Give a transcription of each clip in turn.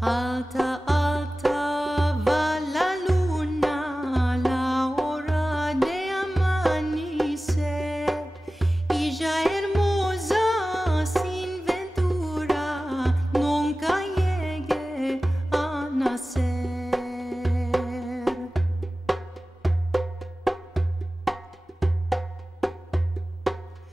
Alta,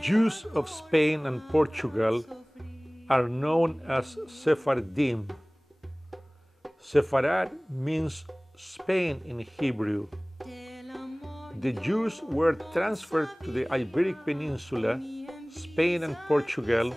Jews of Spain and Portugal are known as Sephardim. Sepharad means Spain in Hebrew. The Jews were transferred to the Iberic Peninsula, Spain and Portugal,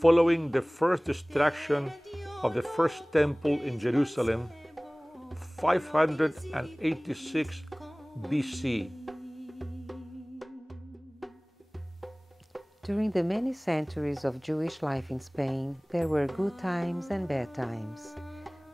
following the first destruction of the first temple in Jerusalem, 586 BC. During the many centuries of Jewish life in Spain, there were good times and bad times.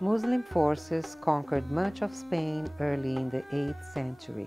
Muslim forces conquered much of Spain early in the 8th century.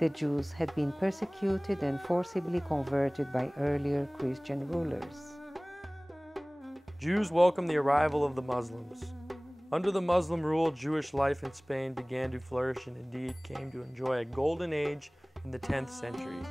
The Jews had been persecuted and forcibly converted by earlier Christian rulers. Jews welcomed the arrival of the Muslims. Under the Muslim rule, Jewish life in Spain began to flourish and indeed came to enjoy a golden age in the 10th century.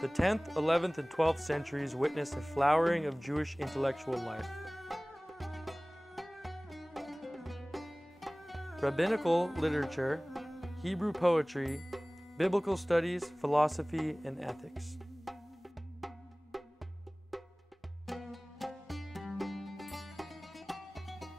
The 10th, 11th, and 12th centuries witnessed a flowering of Jewish intellectual life. Rabbinical literature, Hebrew poetry, biblical studies, philosophy, and ethics.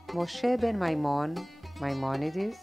Moshe ben Maimon, Maimonides,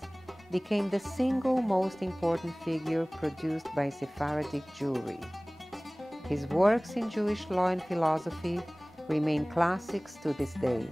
became the single most important figure produced by Sephardic Jewry. His works in Jewish law and philosophy remain classics to this day.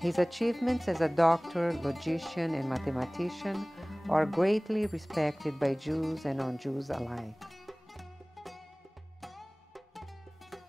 His achievements as a doctor, logician, and mathematician are greatly respected by Jews and non-Jews alike.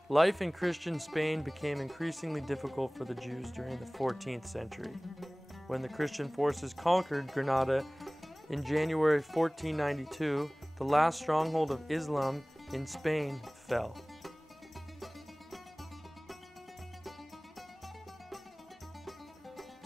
Life in Christian Spain became increasingly difficult for the Jews during the 14th century. When the Christian forces conquered Granada in January 1492, the last stronghold of Islam in Spain fell.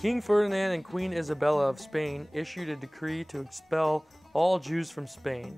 King Ferdinand and Queen Isabella of Spain issued a decree to expel all Jews from Spain.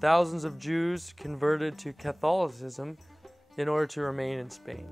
Thousands of Jews converted to Catholicism in order to remain in Spain.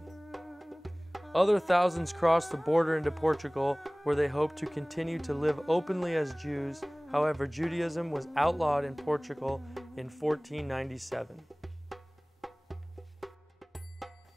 Other thousands crossed the border into Portugal, where they hoped to continue to live openly as Jews. However, Judaism was outlawed in Portugal in 1497.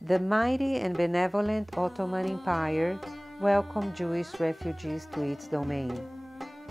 The mighty and benevolent Ottoman Empire welcomed Jewish refugees to its domain.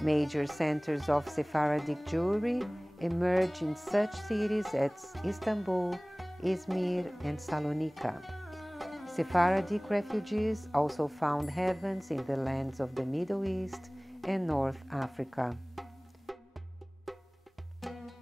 Major centers of Sephardic Jewry emerged in such cities as Istanbul, Izmir, and Salonika. Sephardic refugees also found heavens in the lands of the Middle East and North Africa.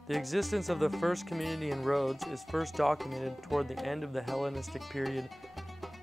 The existence of the first community in Rhodes is first documented toward the end of the Hellenistic period,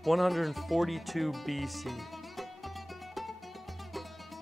142 BC.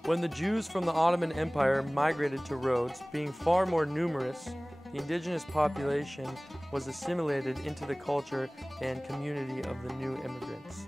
When the Jews from the Ottoman Empire migrated to Rhodes, being far more numerous, the indigenous population was assimilated into the culture and community of the new immigrants.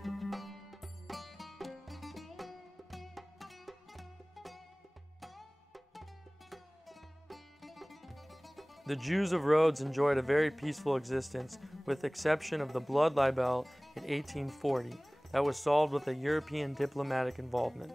The Jews of Rhodes enjoyed a very peaceful existence, with exception of the blood libel in 1840 that was solved with a European diplomatic involvement.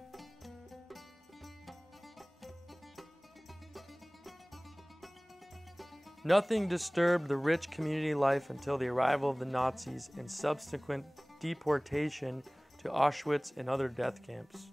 Nothing disturbed the rich community life until the arrival of the Nazis and subsequent deportation to Auschwitz and other death camps.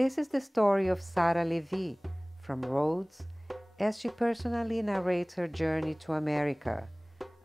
This is the story of Sara Levi from Rhodes as she personally narrates her journey to America,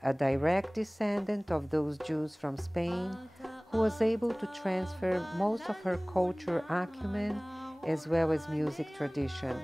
a direct descendant of those Jews from Spain who was able to transfer most of her culture acumen as well as music tradition.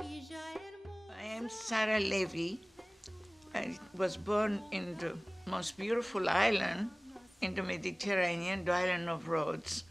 I am Sara Levi. I was born in the most beautiful island in the Mediterranean, the island of Rhodes.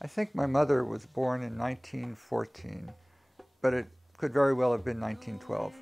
I think my mother was born in 1914, but it could very well have been 1912.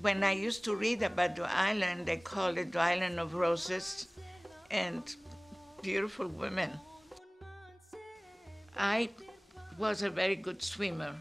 When I used to read about the island, they called it the island of roses and beautiful women. I was a very good swimmer,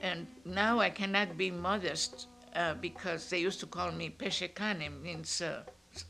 and now I cannot be modest uh, because they used to call me peshekane, means uh,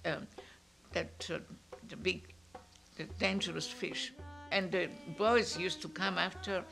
uh, that the big, the dangerous fish. And the boys used to come after,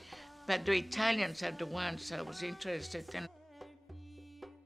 but the Italians are the ones I was interested in.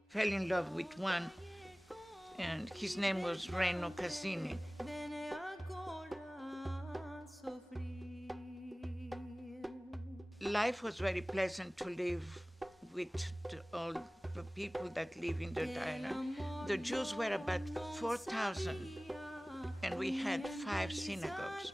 Fell in love with one, and his name was Reno Cassini. Life was very pleasant to live with the, all the people that live in the island. The Jews were about 4,000, and we had five synagogues.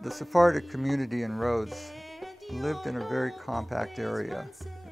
The Sephardic community in Rhodes lived in a very compact area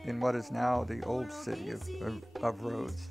in what is now the old city of, of, of Rhodes.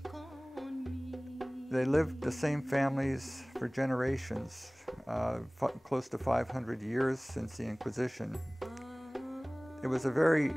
They lived the same families for generations, uh, close to 500 years since the Inquisition. It was a very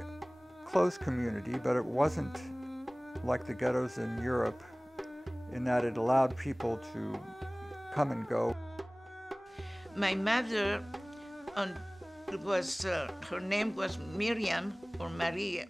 close community, but it wasn't like the ghettos in Europe in that it allowed people to come and go. My mother on, was, uh, her name was Miriam or Maria.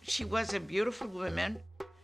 She was a beautiful woman.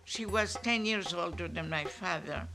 She was 10 years older than my father.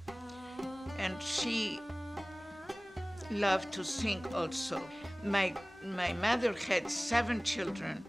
And she loved to sing also. My, my mother had seven children.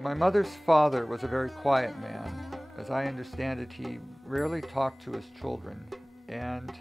My mother's father was a very quiet man. As I understand it, he rarely talked to his children and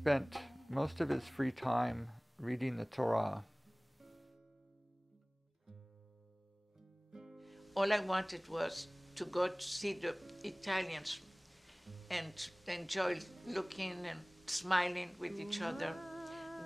spent most of his free time reading the Torah. All I wanted was to go to see the Italians and enjoy looking and smiling with each other.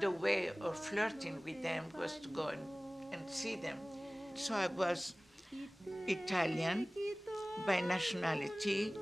The way of flirting with them was to go and, and see them. So I was Italian by nationality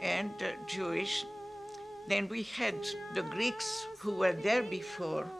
and uh, Jewish. Then we had the Greeks who were there before.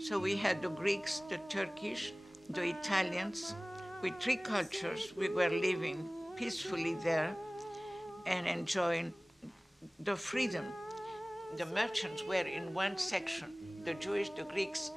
So we had the Greeks, the Turkish, the Italians. With three cultures, we were living peacefully there and enjoying the freedom. The merchants were in one section, the Jewish, the Greeks.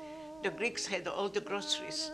The Greeks had all the groceries,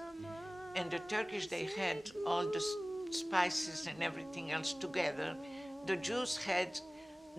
and the Turkish, they had all the spices and everything else together. The Jews had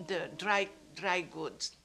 the dry, dry goods.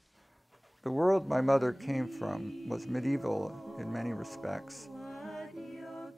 The world my mother came from was medieval in many respects.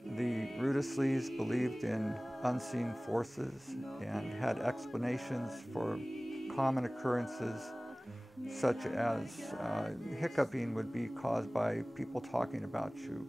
The Rhodeslis believed in unseen forces and had explanations for common occurrences such as uh, hiccuping would be caused by people talking about you.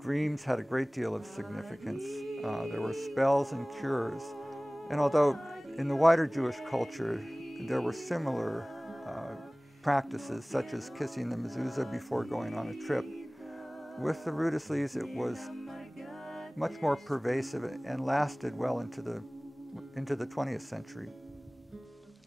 Dreams had a great deal of significance. Uh, there were spells and cures. And although in the wider Jewish culture there were similar practices such as kissing the mezuzah before going on a trip, with the Rhodeslis it was much more pervasive and lasted well into the, into the 20th century.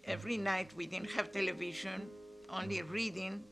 Every night we didn't have television, only reading,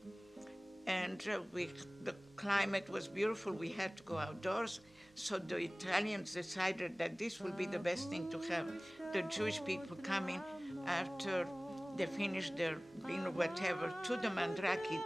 and uh, we, the climate was beautiful. We had to go outdoors. So the Italians decided that this would be the best thing to have the Jewish people coming after they finished their dinner, whatever, to the Mandraki.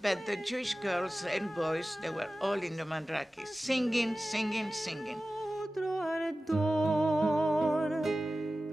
But the Jewish girls and boys, they were all in the Mandraki, singing, singing, singing.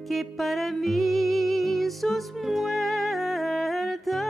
que para mí sos muerta.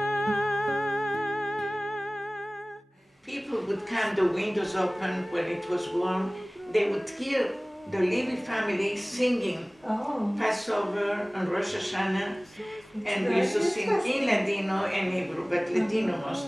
People would come, the windows open when it was warm. They would hear the Levi family singing Oh. Passover and Rosh Hashanah. And we used to sing in and Hebrew, but most.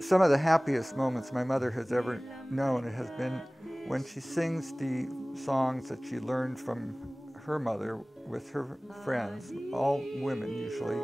Some of the happiest moments my mother has ever known has been when she sings the songs that she learned from her mother with her friends, all women usually.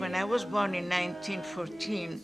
When I was born in 1914,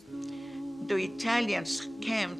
the Italians came,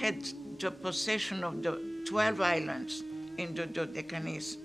had the possession of the 12 islands in the Dodecanese.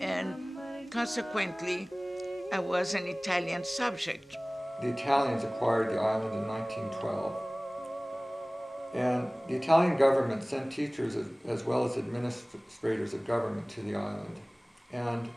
And consequently, I was an Italian subject. The Italians acquired the island in 1912. And the Italian government sent teachers as, well as administrators of government to the island. And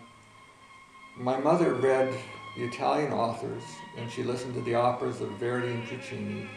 my mother read the Italian authors and she listened to the operas of Verdi and Puccini.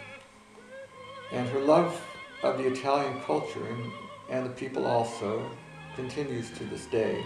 And her love of the Italian culture and, and the people also continues to this day.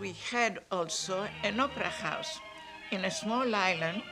We had also an opera house in a small island.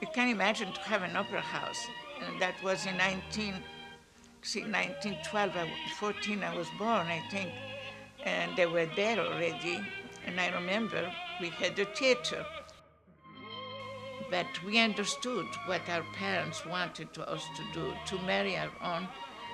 You can imagine to have an opera house. And that was in 19, see, 1912, I, 14 I was born, I think. And they were there already. And I remember we had a theater. But we understood what our parents wanted us to do, to marry our own,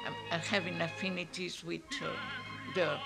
um, uh, having affinities with uh, the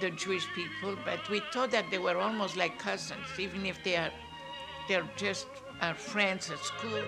the Jewish people, but we thought that they were almost like cousins, even if they are they're just our friends at school.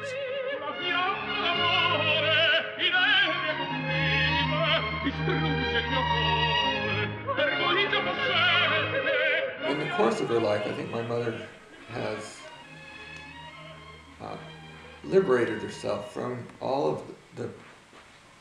In the course of her life, I think my mother has uh, liberated herself from all of the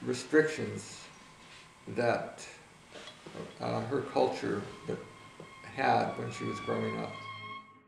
restrictions that uh, her culture that had when she was growing up.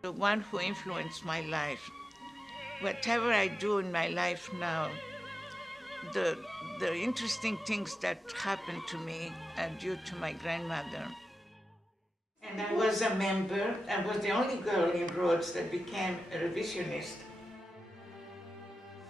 The one who influenced my life. Whatever I do in my life now, the, the interesting things that happened to me are due to my grandmother. And I was a member, I was the only girl in Rhodes that became a revisionist.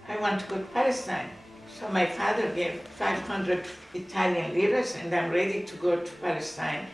I want to go to Palestine. So my father gave 500 Italian liras and I'm ready to go to Palestine.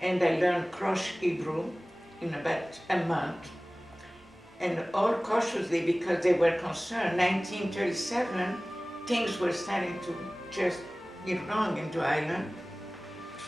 And I learned Krosh Hebrew in about a month. And all cautiously because they were concerned, 1937, things were starting to just get wrong in the island.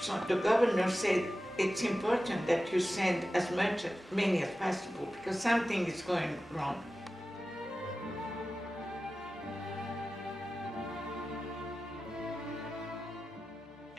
So the governor said, it's important that you send as much, many as possible because something is going wrong.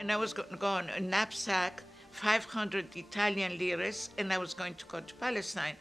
And I was going to go on a knapsack, 500 Italian liras, and I was going to go to Palestine.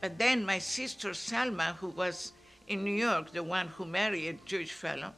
But then my sister Salma, who was in New York, the one who married a Jewish fellow,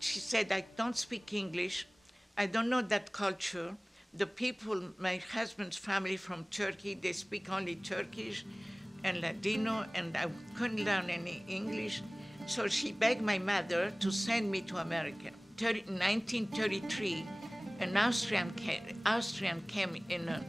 she said, I don't speak English. I don't know that culture. The people, my husband's family from Turkey, they speak only Turkish and Ladino, and I couldn't learn any English. So she begged my mother to send me to America. 30, 1933, an Austrian came, Austrian came in a,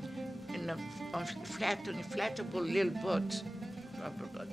in a, flat, inflatable little boat, rubber boat,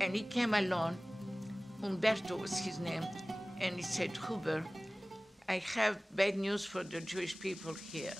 and he came alone. Umberto was his name, and he said, Huber, I have bad news for the Jewish people here.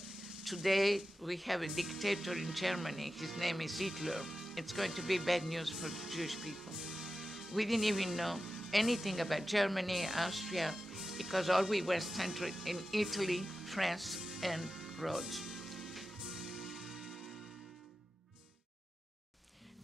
Today we have a dictator in Germany. His name is Hitler. It's going to be bad news for the Jewish people. We didn't even know anything about Germany, Austria, because all we were centered in Italy, France, and Rhodes.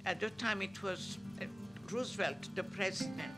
At the time, it was uh, Roosevelt, the president,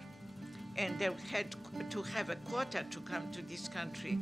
and they had to have a quota to come to this country.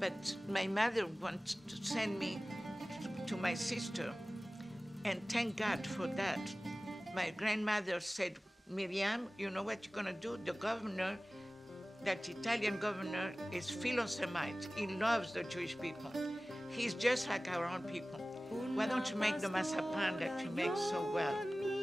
But my mother wanted to send me to my sister, and thank God for that. My grandmother said, Miriam, you know what you're going to do? The governor that Italian governor is Philo-Semite. He loves the Jewish people. He's just like our own people. Why don't you make the masapan that you make so well,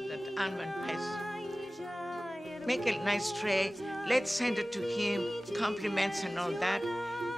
that almond paste? Make a nice tray. Let's send it to him, compliments and all that.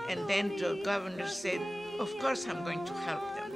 And then the governor said, of course I'm going to help them.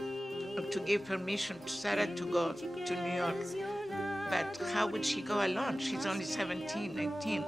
to give permission to Sarah to go to New York. But how would she go alone? She's only 17, 19.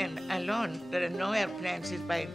And alone, there are no airplanes, it's by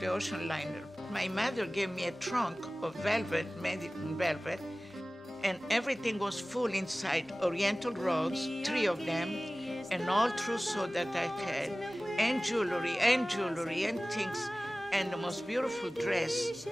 the ocean liner. My mother gave me a trunk of velvet, made in velvet, and everything was full inside oriental rugs, three of them, and all trousseau that I had, and jewelry, and jewelry, and things, and the most beautiful dress.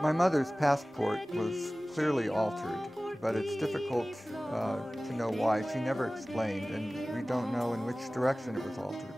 My mother's passport was clearly altered, but it's difficult uh, to know why. She never explained, and we don't know in which direction it was altered.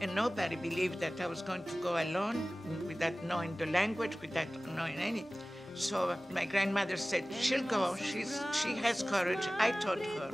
And nobody believed that I was going to go alone without knowing the language, without knowing anything. So my grandmother said, she'll go, She's, she has courage. I taught her,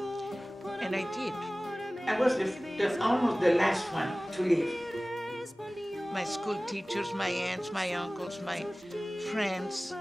and I did. I was the, the, almost the last one to leave. My school teachers, my aunts, my uncles, my friends,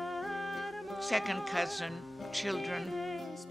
second cousin, children,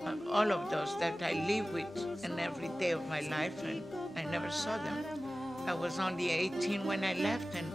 uh, all of those that I live with in every day of my life, and I never saw them. I was only 18 when I left, and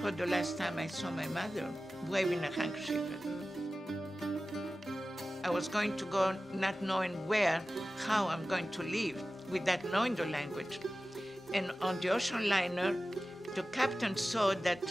for the last time I saw my mother waving a handkerchief. I was going to go not knowing where, how I'm going to live, without knowing the language. And on the ocean liner, the captain saw that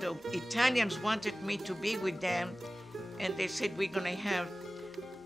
the Italians wanted me to be with them, and they said, We're going to have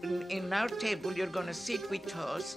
in, our table, you're going to sit with us.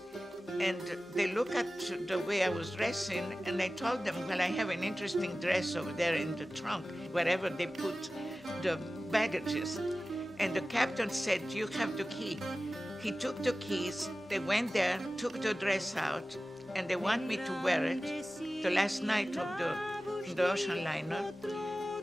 And they look at the way I was dressing, and I told them, Well, I have an interesting dress over there in the trunk, wherever they put the baggages. And the captain said, You have the key. He took the keys, they went there, took the dress out, and they want me to wear it the last night of the, the ocean liner.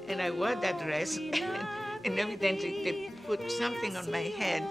And I wore that dress, and evidently they put something on my head.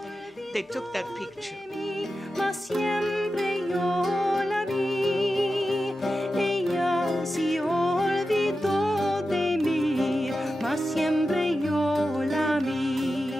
They took that picture. Mas siempre yo la vi, ella se olvidó de mí, mas siempre yo la vi.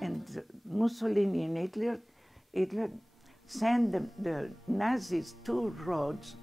and Mussolini and Hitler, Hitler sent the, the Nazis to Rhodes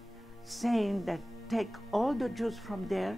saying that take all the Jews from there,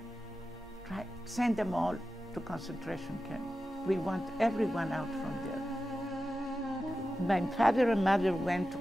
try, send them all to concentration camp. We want everyone out from there. My father and mother went to,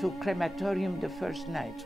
to crematorium the first night.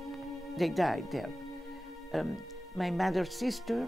They died there. Um, my mother's sister,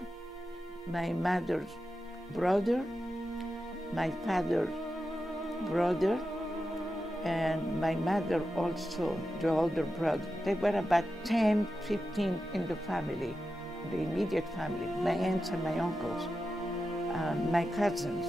my mother's brother, my father's brother and my mother also, the older brother. They were about 10, 15 in the family, the immediate family, my aunts and my uncles, uh, my cousins.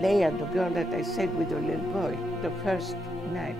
Leah, the girl that I said with the little boy, the first night,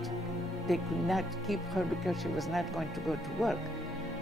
they could not keep her because she was not going to go to work.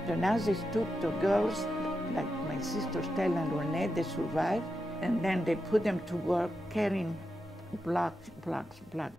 The Nazis took the girls, like my sisters Stella and Renee, they survived, and then they put them to work carrying blocks, blocks, blocks.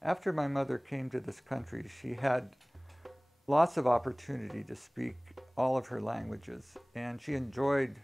After my mother came to this country, she had lots of opportunity to speak all of her languages, and she enjoyed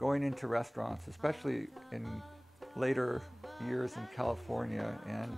going into restaurants, especially in later years in California, and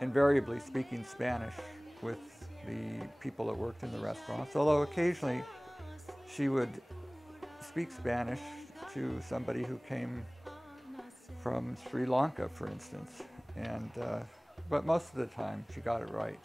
invariably speaking Spanish with the people that worked in the restaurants, although occasionally she would speak Spanish to somebody who came from Sri Lanka, for instance, and uh, but most of the time she got it right.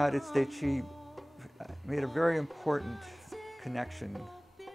United States, she uh, made a very important connection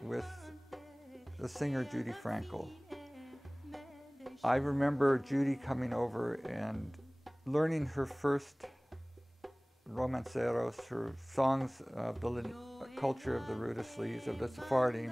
with the singer Judy Frankel. I remember Judy coming over and learning her first romanceros, her songs of the culture of the Rhodeslis, of the Sephardim,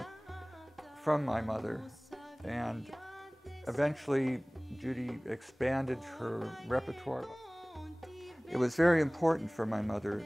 from my mother. And eventually, Judy expanded her repertoire. It was very important for my mother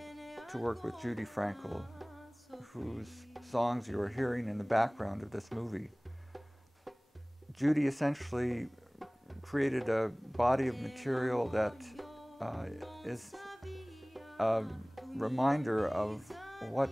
to work with Judy Frankel, whose songs you are hearing in the background of this movie. Judy essentially created a body of material that uh, is a reminder of what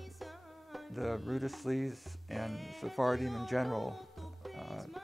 the Rhodeslis and Sephardim in general, uh,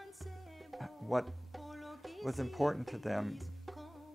what was important to them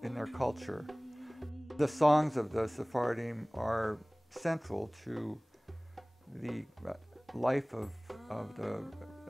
in their culture. The songs of the Sephardim are central to the uh, life of, of the,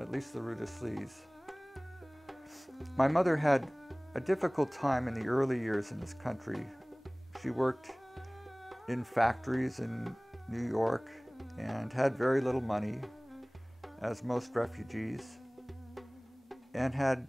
at least the Rhodeslis. My mother had a difficult time in the early years in this country. She worked in factories in New York and had very little money, as most refugees, and had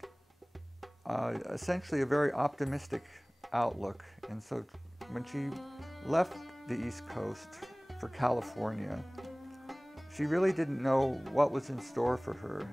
uh, essentially a very optimistic outlook. And so when she left the East Coast for California, she really didn't know what was in store for her.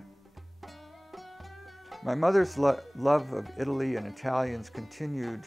My mother's lo love of Italy and Italians continued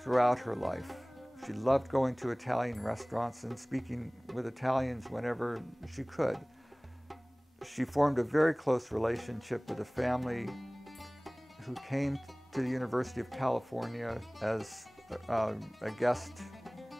throughout her life. She loved going to Italian restaurants and speaking with Italians whenever she could. She formed a very close relationship with a family who came to the University of California as uh, a guest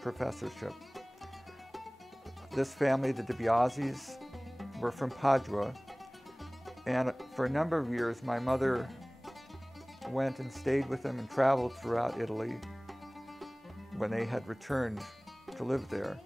professorship. This family, the DiBiases, were from Padua, and for a number of years, my mother went and stayed with them and traveled throughout Italy when they had returned to live there.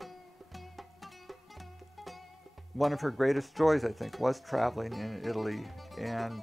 One of her greatest joys, I think, was traveling in Italy and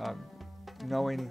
um, knowing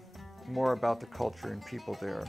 more about the culture and people there.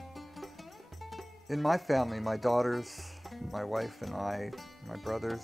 In my family, my daughters, my wife and I, my brothers,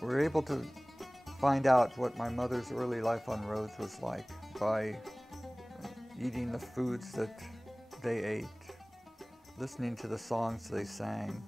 were able to find out what my mother's early life on Rhodes was like by uh, eating the foods that they ate, listening to the songs they sang,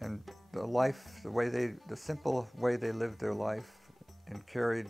and the life, the way they, the simple way they lived their life and carried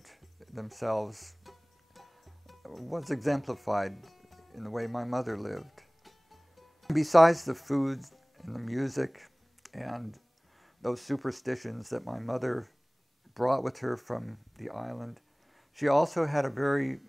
themselves was exemplified in the way my mother lived. Besides the food and the music and those superstitions that my mother brought with her from the island, she also had a very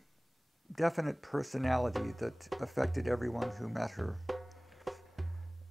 definite personality that affected everyone who met her.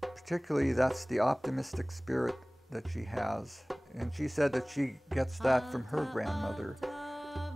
Particularly, that's the optimistic spirit that she has. And she said that she gets that from her grandmother.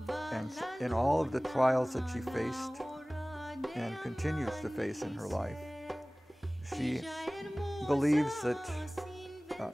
And in all of the trials that she faced and continues to face in her life, she believes that, uh,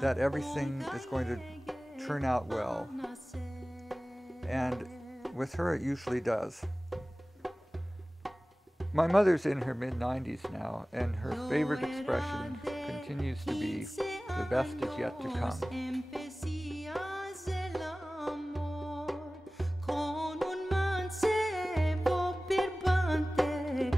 that everything is going to turn out well. And with her, it usually does. My mother's in her mid 90s now, and her favorite expression continues to be the best is yet to come.